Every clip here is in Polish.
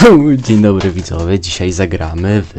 Dzień dobry widzowie, dzisiaj zagramy w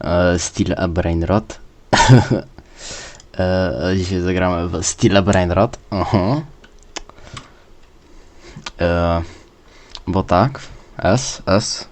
e, Steel a e, dzisiaj zagramy w Steel a Brainrot. Aha. E, bo tak, S, S.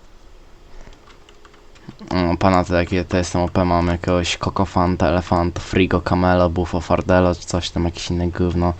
Pana to jakie to jestem OP, mam jakiegoś kokofanta, elefanta, frigo, camelo, buffo, fardelo, czy coś tam, jakieś inne gówno.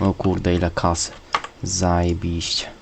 O kurde, ile kasy. Zajebiście.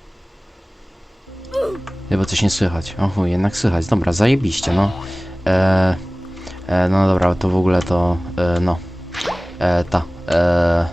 Chyba coś nie słychać. O jednak słychać. Dobra, zajebiście, no. E, e, no dobra, to w ogóle to, e, no. E, ta, e,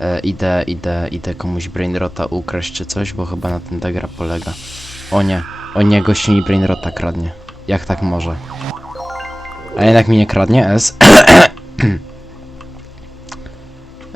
e, idę, idę, idę komuś brainrota ukraść czy coś, bo chyba na tym ta gra polega. O nie, o nie, gościu mi brainrota kradnie. Jak tak może? A jednak mi nie kradnie, S.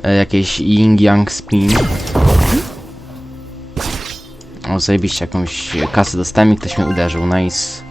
e, jakieś Ying Yang Spin. O, zajebiście, jakąś kasę dostałem i ktoś mnie uderzył, nice.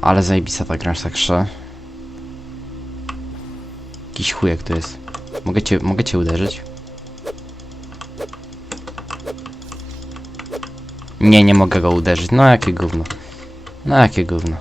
Ale zajebista ta gra, także. Jakiś chujek tu jest. Mogę cię, mogę cię uderzyć? Nie, nie mogę go uderzyć. No jakie gówno. No jakie gówno.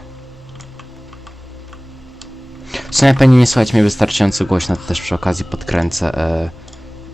W sumie pewnie nie słuchać mnie wystarczająco głośno, to też przy okazji podkręcę e,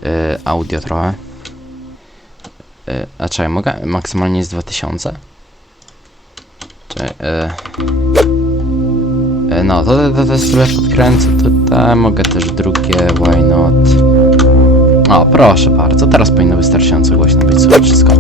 e, audio trochę. E, a czekaj, mogę? Maksymalnie jest 2000? Czekaj, e, e, no, to, to, to sobie podkręcę tutaj, mogę też drugie, why not? O, proszę bardzo, teraz powinno wystarczająco głośno być, słychać wszystko.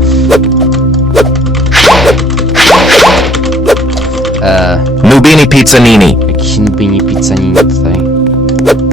E, Nubini Pizzanini. jakiś nubini pizzanini tutaj.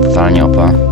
Totalnie opa.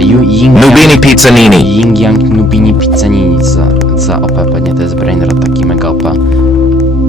Yu- Ying Nubini Pizzanini. Ying Yang Nubini Pizzanini za, za OP, pewnie to jest Brainrot taki mega OP.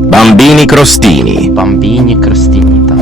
Bambini Crostini. Bambini Crostini tam.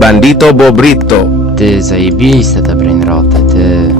Bandito Bobritto. Ty zajebiste te Brainroty, ty.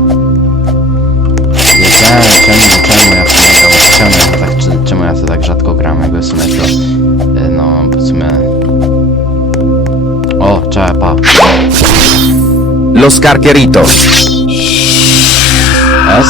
Wiedziałem czemu, czemu ja to nie gram, czemu ja tak, czy- czemu ja to tak rzadko gram, jakby w sumie to, y, no, w sumie... O, trzeba, pa. Lo Scarcherito. S.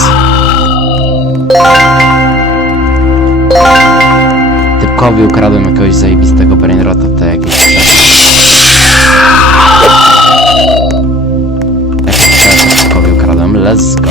Typkowi ukradłem jakiegoś zajebistego brainrota, to jakieś przeszło typkowi ukradłem, let's go,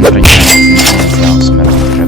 nie, nie, nie znam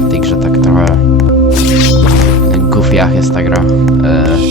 w tej grze tak trochę Goofiach jest ta gra. Eee,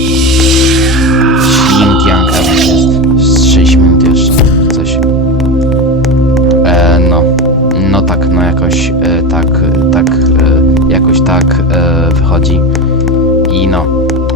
Ying Yang jest. Z 6 minut jeszcze. Coś. Eee, no. No tak, no jakoś e, tak, e, tak, e, jakoś tak e, wychodzi. I no.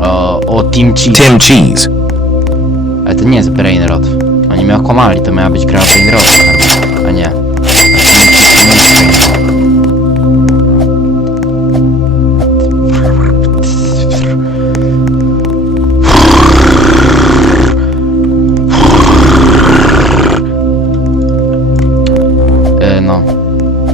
O, o Team Cheese. Tim Cheese. Ale to nie jest Brainrot. Oni mnie okłamali, to miała być gra Brainrot,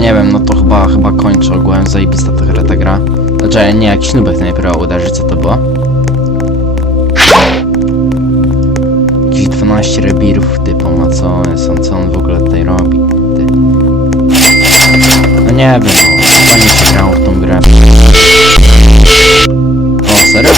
Nie wiem, no to chyba, chyba kończę ogółem zajebista ta gra, ta gra. Znaczy, nie, jakiś nubek najpierw uderzy, co to było? Jakieś 12 rebirów typu, a co jest on, co on w ogóle tutaj robi? Ty. No nie wiem, no, fajnie się grało w tą grę. O, serio?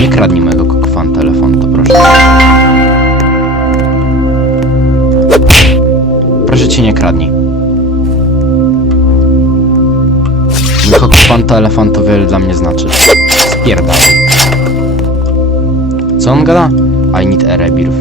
Nie kradnij mojego kokofan telefon, to proszę. Proszę cię nie kradnij. Mój kokofan telefon to wiele dla mnie znaczy. Spierdalaj. Co on gada? I need a rebirth.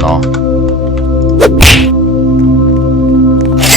No.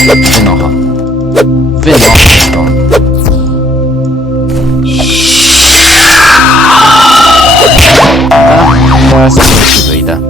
Wynocha. Wynocha stąd. A, Teraz tu wyjdę.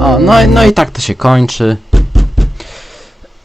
O, no, no i tak to się kończy.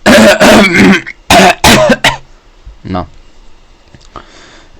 No.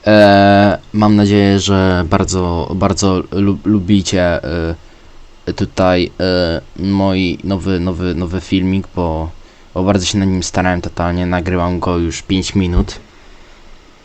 E, mam nadzieję, że bardzo, bardzo lu lubicie e, tutaj e, mój nowy, nowy, nowy filmik, bo bo bardzo się nad nim starałem totalnie, nagrywam go już 5 minut.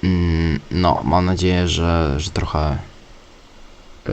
Mm, no, mam nadzieję, że, że trochę... Yy,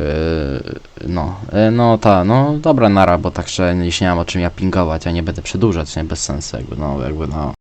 no, yy, no ta, no dobra nara, bo tak szczerze, jeśli nie mam o czym ja pingować, ja nie będę przedłużać, nie, bez sensu, jakby, no, jakby, no.